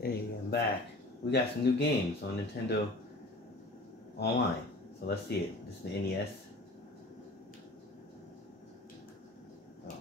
Hey, I'm back. We got some new games on Nintendo Online. So let's see it. This is the NES. Oh.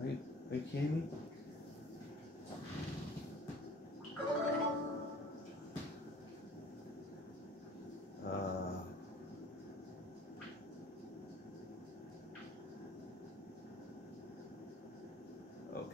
Are you, are you kidding me?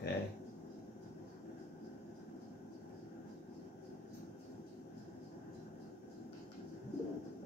Okay.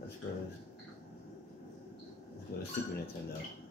Let's go to let's go to Super Nintendo.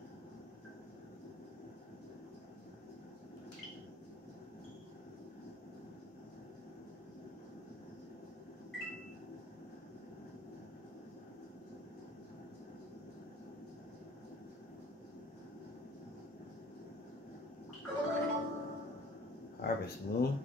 Harvest Moon.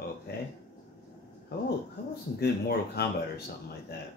Okay. How about, how about some good Mortal Kombat or something like that?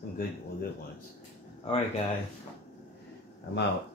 Some good well, good ones. Alright guys. I'm out.